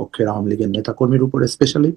পক্ষের আওয়ামী লীগের নেতাকর্মীর উপরে স্পেশালি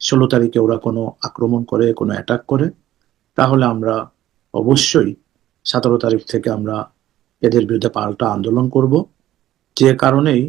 ষোলো তারিখে ওরা কোনো আক্রমণ করে, কোনো অ্যাটাক করে, তাহলে আমরা অবশ্যই সতেরো তারিখ থেকে আমরা এদের বিরুদ্ধে পাল্টা আন্দোলন করব। যে কারণেই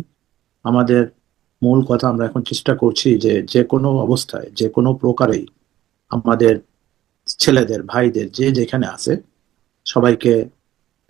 আমাদের মূল কথা আমরা এখন চেষ্টা করছি যে যে কোনো অবস্থায়, যে কোনো প্রকারেই আমাদের ছেলেদের, ভাইদের যে যেখানে আছে, সবাইকে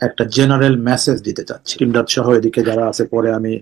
একটা জেনারেল মেসেজ দিতে চাচ্ছি। কিমডাপ সহ এদিকে যারা আছে, পরে আমি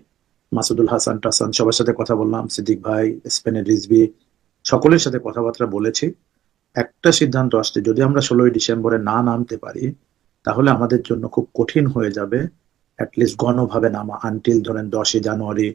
মাসুদুল হাসান টাসান সবার সাথে কথা বললাম সিদ্দিক ভাই স্পেনের রিজবি সকলের সাথে কথাবার্তা বলেছি। একটা সিদ্ধান্ত আসছে যদি আমরা ষোলোই ডিসেম্বরে না নামতে পারি তাহলে আমাদের জন্য খুব কঠিন হয়ে যাবে অ্যাটলিস্ট গণভাবে নামা আনটিল ধরেন দশই জানুয়ারি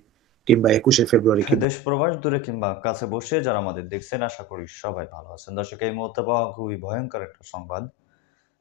কিংবা একুশে ফেব্রুয়ারি দেশ প্রবাস দূরে কিংবা কাছে বসে যারা আমাদের দেখছেন আশা করি সবাই ভালো আছেন। দর্শক এই মুহূর্তে পাওয়া খুবই ভয়ঙ্কর একটা সংবাদ।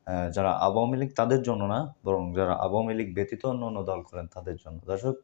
আহ, যারা আওয়ামী লীগ তাদের জন্য না বরং যারা আওয়ামী লীগ ব্যতীত অন্য অন্য দল করেন তাদের জন্য। দর্শক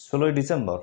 ষোলোই ডিসেম্বর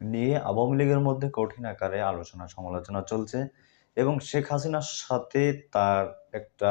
নিয়ে আওয়ামী লীগের মধ্যে কঠিন আকারে আলোচনা সমালোচনা চলছে এবং শেখ হাসিনার সাথে তার একটা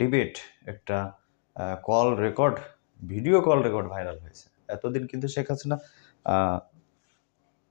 ডিবেট একটা call record video call record viral হয়েছে। এতদিন কিন্তু শেখ হাসিনা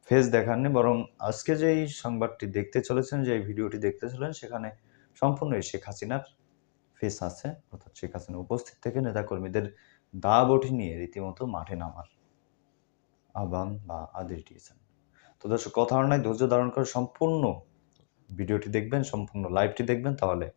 ফেস দেখাননি, বরং আজকে যে এই সংবাদটি দেখতে চলেছেন যে ভিডিওটি দেখতে চলেন সেখানে সম্পূর্ণই শেখ হাসিনার ফেস আছে। অর্থাৎ শেখ হাসিনা উপস্থিত থেকে নেতাকর্মীদের দা বটি নিয়ে রীতিমতো মাঠে নামার। আহ্বান বা আদেশ দিয়েছেন। তো দর্শক, কথা নাই, ধৈর্য ধারণ করে সম্পূর্ণ ভিডিওটি দেখবেন, সম্পূর্ণ লাইভটি দেখবেন, তাহলে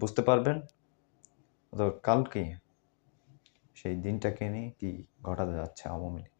বুঝতে পারবেন তো কালকে সেই দিনটাকে নিয়ে কি ঘটাতে যাচ্ছে আওয়ামী লীগ।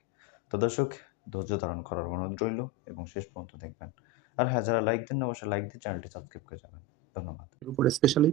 তো দর্শক, ধৈর্য ধারণ করার অনুরোধ রইল এবং শেষ পর্যন্ত দেখবেন। আর হ্যাঁ যারা লাইক দেন অবশ্যই লাইক দিয়ে চ্যানেলটি সাবস্ক্রাইব করে যাবেন। ধন্যবাদ। উপরে স্পেশালি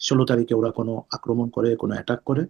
ষোলো তারিখে ওরা কোনো আক্রমণ করে, কোনো অ্যাটাক করে,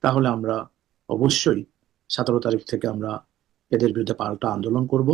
তাহলে আমরা অবশ্যই সতেরো তারিখ থেকে আমরা এদের বিরুদ্ধে পাল্টা আন্দোলন করব।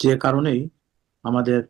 যে কারণেই আমাদের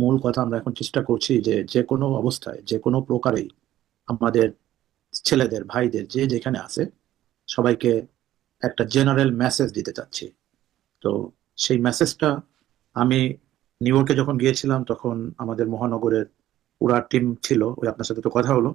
মূল কথা আমরা এখন চেষ্টা করছি যে যে কোনো অবস্থায়, যে কোনো প্রকারেই আমাদের ছেলেদের, ভাইদের যে যেখানে আছে, সবাইকে একটা জেনারেল মেসেজ দিতে চাচ্ছি। তো সেই মেসেজটা আমি নিউ ইয়র্কে যখন গিয়েছিলাম, তখন আমাদের মহানগরের পুরা টিম ছিল, ওই আপনার সাথে তো কথা হলো।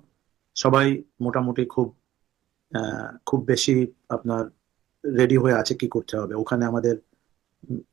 সবাই মোটামুটি খুব খুব বেশি আপনার রেডি হয়ে আছে কি করতে হবে? ওখানে আমাদের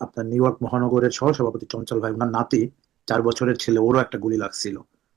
আপনার নিউ ইয়র্ক মহানগরের সহসভাপতি চঞ্চল ভাই ওনার নাতি, চার বছরের ছেলে, ওরও একটা গুলি লাগছিল।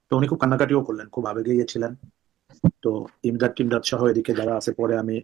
তো উনি খুব কান্নাকাটিও করলেন, খুব আবেগে গিয়েছিলেন। তো ইমদাদ টিমদাদ সহ এদিকে যারা আছে, পরে আমি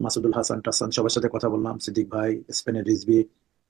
মাসুদুল হাসান টাসান সবার সাথে কথা বললাম, সিদ্দিক ভাই, স্পেনের রিজবি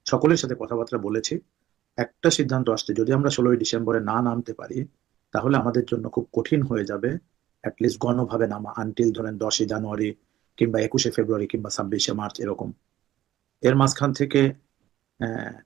সকলের সাথে কথাবার্তা বলেছি। একটা সিদ্ধান্ত আসছে, যদি আমরা ষোলোই ডিসেম্বরে না নামতে পারি, তাহলে আমাদের জন্য খুব কঠিন হয়ে যাবে অ্যাটলিস্ট গণভাবে নামা আনটিল ধরেন দশই জানুয়ারি কিংবা একুশে ফেব্রুয়ারি কিংবা ছাব্বিশে মার্চ এরকম। এর মাঝখান থেকে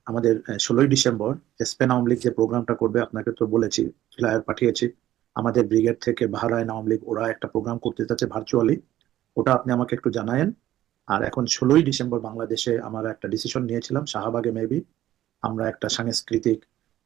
আমাদের ষোলোই ডিসেম্বর স্পেন আওয়ামী লীগ যে প্রোগ্রামটা করবে, আপনাকে তো বলেছি ফ্লায়ার পাঠিয়েছি। আমাদের ব্রিগেড থেকে বাহারাইন আওয়ামী লীগ, ওরা একটা প্রোগ্রাম করতে চাচ্ছে ভার্চুয়ালি। ওটা আপনি আমাকে একটু জানায়েন। আর এখন ষোলোই ডিসেম্বর বাংলাদেশে আমরা একটা ডিসিশন নিয়েছিলাম, শাহবাগে মেবি আমরা একটা সাংস্কৃতিক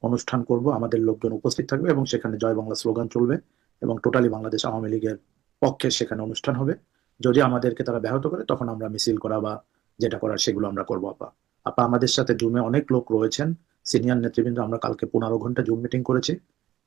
অনুষ্ঠান করব, আমাদের লোকজন উপস্থিত থাকবে এবং সেখানে জয় বাংলা স্লোগান চলবে এবং টোটালি বাংলাদেশ আওয়ামী লীগের পক্ষে সেখানে অনুষ্ঠান হবে। যদি আমাদেরকে তারা ব্যাহত করে, তখন আমরা মিছিল করা বা যেটা করার সেগুলো আমরা করব, আপা। আপা, আমাদের সাথে জুমে অনেক লোক রয়েছেন, সিনিয়র নেতৃবৃন্দ, আমরা কালকে পনেরো ঘণ্টা জুম মিটিং করেছি,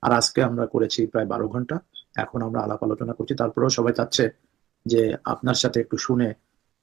আর আজকে আমরা করেছি প্রায় বারো ঘণ্টা। এখন আমরা আলাপ আলোচনা করছি, তারপরেও সবাই চাচ্ছে যে আপনার সাথে একটু শুনে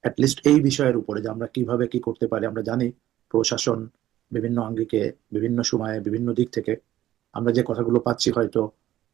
অ্যাটলিস্ট এই বিষয়ের উপরে যে আমরা কীভাবে কি করতে পারি, আমরা জানি প্রশাসন বিভিন্ন আঙ্গিকে, বিভিন্ন সময়ে, বিভিন্ন দিক থেকে আমরা যে কথাগুলো পাচ্ছি হয়তো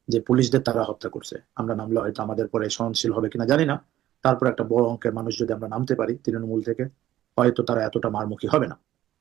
যে পুলিশদের তারা হত্যা করছে। আমরা নামলে হয়তো আমাদের পরে সহনশীল হবে কিনা জানি না। তারপর একটা বড় অঙ্কের মানুষ যদি আমরা নামতে পারি তৃণমূল থেকে হয়তো তারা এতটা মারমুখী হবে না।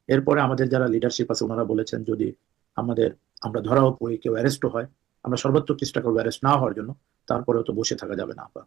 এরপরে আমাদের যারা লিডারশিপ আছে ওনারা বলেছেন যদি আমাদের আমরা ধরাও পড়ি কেউ অ্যারেস্টও হয় আমরা সর্বোচ্চ চেষ্টা করব অ্যারেস্ট না হওয়ার জন্য তারপরেও তো বসে থাকা যাবে না আপা।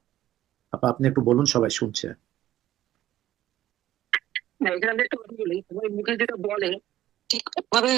আপা আপনি একটু বলুন সবাই শুনছে। এখানে একটা বলি। সবাই মুখে যেটা বলে ঠিক ভাবে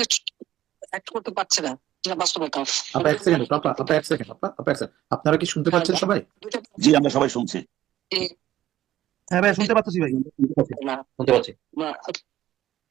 অ্যাক্ট করতে পারছে না যেটা বাস্তবতা আপা এক সেকেন্ড আপা আপা এক সেকেন্ড আপা আপা এক সেকেন্ড আপনারা কি শুনতে পাচ্ছেন সবাই? জি আমরা সবাই শুনছি। হ্যাঁ ভাই শুনতে পাচ্ছি ভাই। না। শুনতে পাচ্ছি। না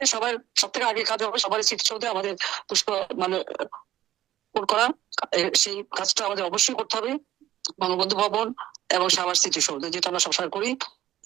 সবার সব থেকে আগে কাজ হবে সবার স্মৃতিসৌধে আমাদের পুষ্প মানে করা। সেই কাজটা আমাদের অবশ্যই করতে হবে বঙ্গবন্ধু ভবন এবং সবার স্মৃতিসৌধে যেটা আমরা সবসময় করি।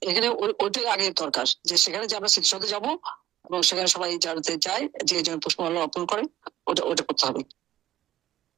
এখানে ওই- ওইটাই আগে দরকার যে সেখানে যে আমরা স্মৃতিসৌধে যাব এবং সেখানে সবাই যাতে যায় যে যেন পুষ্পমাল্য অর্পণ করে ওটা ওটা করতে হবে।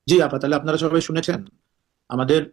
জি আপা তাহলে আপনারা সবাই শুনেছেন। আমাদের।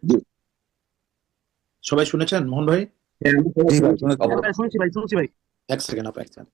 সবাই শুনেছেন? মোহন ভাই? হ্যাঁ, শুনছি ভাই শুনছি। ভাই এক সেকেন্ড আপা এক সেকেন্ড।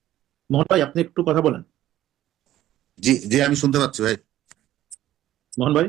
মোহন ভাই আপনি একটু কথা বলেন। জি জি আমি শুনতে পাচ্ছি ভাই। মোহন ভাই?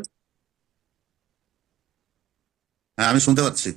হ্যাঁ আমি শুনতে পাচ্ছি।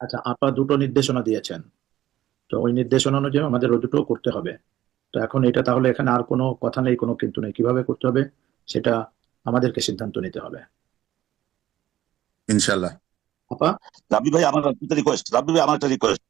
আচ্ছা আপা দুটো নির্দেশনা দিয়েছেন। তো ওই নির্দেশনা অনুযায়ী আমাদের ওই দুটো করতে হবে। তো এখন এটা তাহলে এখানে আর কোনো কথা নেই কোনো কিন্তু নেই। কীভাবে করতে হবে? সেটা আমাদেরকে সিদ্ধান্ত নিতে হবে। ইনশাল্লাহ আপা রাব্বি ভাই আমার একটা রিকোয়েস্ট রাব্বি ভাই আমার একটা রিকোয়েস্ট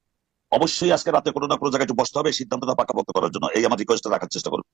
অবশ্যই আজকে রাতে কোনো না কোনো জায়গায় একটু বসতে হবে সিদ্ধান্তটা পাকাপোক্ত করার জন্য। এই আমার রিকোয়েস্টটা রাখার চেষ্টা করব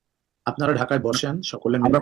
আপনারা ঢাকায় বসেন সকলে আমরা।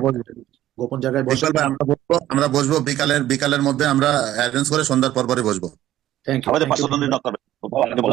গোপন জায়গায় বসেন আমরা বসবো আমরা বসবো বিকালের বিকালের মধ্যে আমরা অ্যারেঞ্জ করে সন্ধ্যার পর পরে বসবো। আমাদের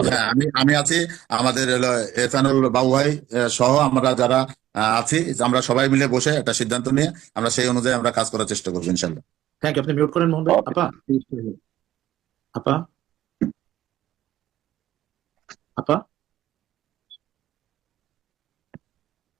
হ্যাঁ আমি আমি আছি আমাদের হলো এসানুল বাবু ভাই সহ আমরা যারা আছি আমরা সবাই মিলে বসে একটা সিদ্ধান্ত নিয়ে আমরা সেই অনুযায়ী আমরা কাজ করার চেষ্টা করব ইনশাল্লাহ। থ্যাংক ইউ আপনি মিউট করেন মোহন ভাই আপা। আপা আপা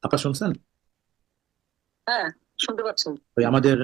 আপা শুনছেন? হ্যাঁ শুনতে পাচ্ছি। ওই আমাদের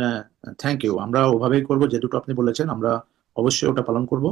থ্যাংক ইউ আমরা ওভাবেই করব যে দুটো আপনি বলেছেন আমরা অবশ্যই ওটা পালন করব।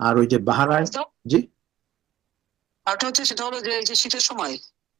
আর ওই যে বাহারায় জি? আরেকটা হচ্ছে সেটা হলো যে শীতের সময়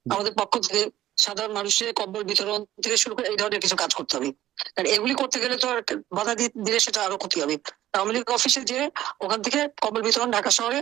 আমাদের পক্ষ থেকে সাধারণ মানুষের কম্বল বিতরণ থেকে শুরু করে এই ধরনের কিছু কাজ করতে হবে। কারণ এগুলি করতে গেলে তো আর বাধা দিলে সেটা আরও ক্ষতি হবে। আওয়ামী লীগ অফিসে যে ওখান থেকে কম্বল বিতরণ ঢাকা শহরে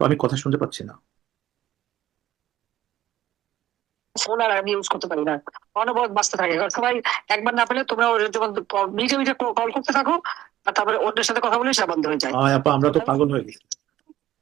আমি কথা শুনতে পাচ্ছি না। ফোন আর আমি ইউজ করতে পারি না। অনবরত বাঁচতে থাকে। সবাই একবার না পেলে তোমরা মিটে মিটে কল করতে থাকো। তারপরে অন্যের সাথে কথা বলে সেটা বন্ধ হয়ে যায়। আপা আমরা তো পাগল হয়ে গেছি।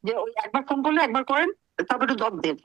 যে ওই একবার ফোন করলে একবার করেন তারপরে একটু দর দেন।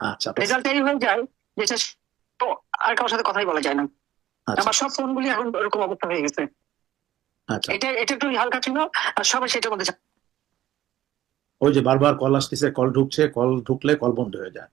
আচ্ছা রেজাল্ট এই হয়ে যায় যে আর কারোর সাথে কথাই বলা যায় না। আচ্ছা। আমার সব ফোনগুলি এখন এরকম অবস্থা হয়ে গেছে। আচ্ছা। এটা এটা একটু হালকা ছিল আর সবাই সেটার মধ্যে। ওই যে বারবার কল আসতেছে কল ঢুকছে কল ঢুকলে কল বন্ধ হয়ে যায়।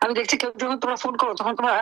আমি দেখছি কেউ যখন তোমরা ফোন করো তখন তোমরা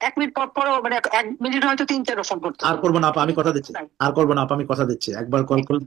এক মিনিট পর পরও মানে এক- মিনিট হয়তো তিন চারটা ফোন করতে আর করব না আপা আমি কথা দিচ্ছি। আর করব না আপা আমি কথা দিচ্ছি। একবার কল করলে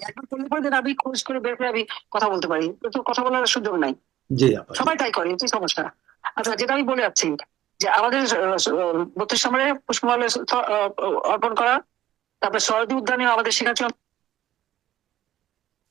একবার করলে পরে আমি খোঁজ করে বের করে আমি কথা বলতে পারি। কিন্তু কথা বলার সুযোগ নাই। জি আপা সবাই তাই করে এটাই সমস্যা। আচ্ছা যেটা আমি বলে যাচ্ছি যে আমাদের বত্রিশ নম্বরে পুষ্পমাল্য অর্পণ করা তারপরে সরদী উদ্যানে আমাদের শিখাচল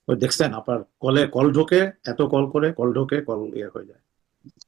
ওই দেখছেন আপনার কলে কল ঢোকে এত কল করে কল ঢোকে কল ইয়ে হয়ে যায়।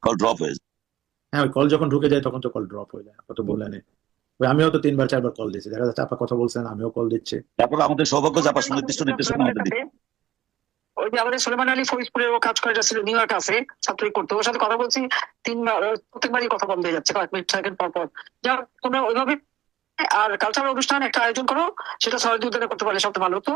কল ড্রপ হয়ে যায়। হ্যাঁ ওই কল যখন ঢুকে যায় তখন তো কল ড্রপ হয়ে যায় আপা তো বললেন। ওই আমিও তো তিনবার চারবার কল দিচ্ছি দেখা যাচ্ছে আপা কথা বলছেন আমিও কল দিচ্ছি। তারপরে আমাদের সৌভাগ্য যে আপনার সুনির্দিষ্ট নির্দেশনা আমাদের দিচ্ছে ওই যে আমাদের সুলেমান আলী ফরিদপুরের ও কাজ করে যাচ্ছিল নিউ ইয়র্ক আছে ছাত্রই করতে। ওর সাথে কথা বলছি তিনবার প্রত্যেকবারই কথা বন্ধ হয়ে যাচ্ছে কয়েক মিনিট সেকেন্ড পর পর। যা তোমরা ওইভাবে আর কালচারাল অনুষ্ঠান একটা আয়োজন করো সেটা সরদী উদ্যানে করতে পারলে সবচেয়ে ভালো হতো।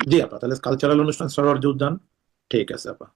জি আপা তাহলে কালচারাল অনুষ্ঠান সরোয়ার্দী উদ্যান। ঠিক আছে আপা।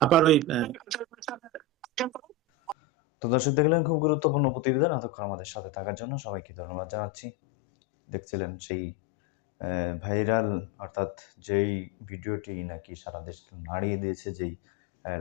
আপার ওই আহ, Cultural অনুষ্ঠান আয়োজন করো। তো দর্শক দেখলেন খুব গুরুত্বপূর্ণ প্রতিবেদন। এতক্ষণ আমাদের সাথে থাকার জন্য সবাইকে ধন্যবাদ জানাচ্ছি। দেখছিলেন সেই ভাইরাল অর্থাৎ যেই ভিডিওটি নাকি সারা দেশ নাড়িয়ে দিয়েছে যেই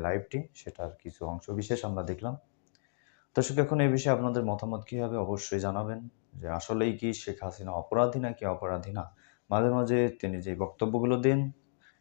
লাইভটি, সেটার কিছু অংশ বিশেষ আমরা দেখলাম। দর্শক, এখন এই বিষয়ে আপনাদের মতামত কি হবে অবশ্যই জানাবেন। যে আসলেই কি শেখ হাসিনা অপরাধী নাকি অপরাধী না? মাঝে মাঝে তিনি যে বক্তব্যগুলো দেন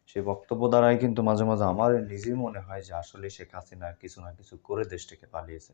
সেই বক্তব্য দ্বারাই কিন্তু মাঝে মাঝে আমার নিজেই মনে হয় যে আসলে শেখ হাসিনা কিছু না কিছু করে দেশ থেকে পালিয়েছে।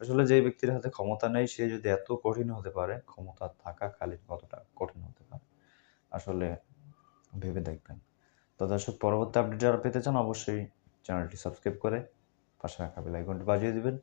আসলে যে ব্যক্তির হাতে ক্ষমতা নেই, সে যদি এত কঠিন হতে পারে, ক্ষমতা থাকাকালীন কতটা কঠিন হতে পারে? আসলে ভেবে দেখবেন। তো দর্শক, পরবর্তী আপডেট যারা পেতে চান অবশ্যই চ্যানেলটি সাবস্ক্রাইব করে পাশে রাখা বেল বাজিয়ে দিবেন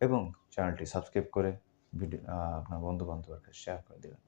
এবং চ্যানেলটি সাবস্ক্রাইব করে ভিডিও আপনার বন্ধু বান্ধবের কাছে শেয়ার করে দেবেন।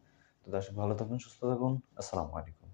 তো দর্শক, ভালো থাকুন, সুস্থ থাকুন। আসসালামু আলাইকুম।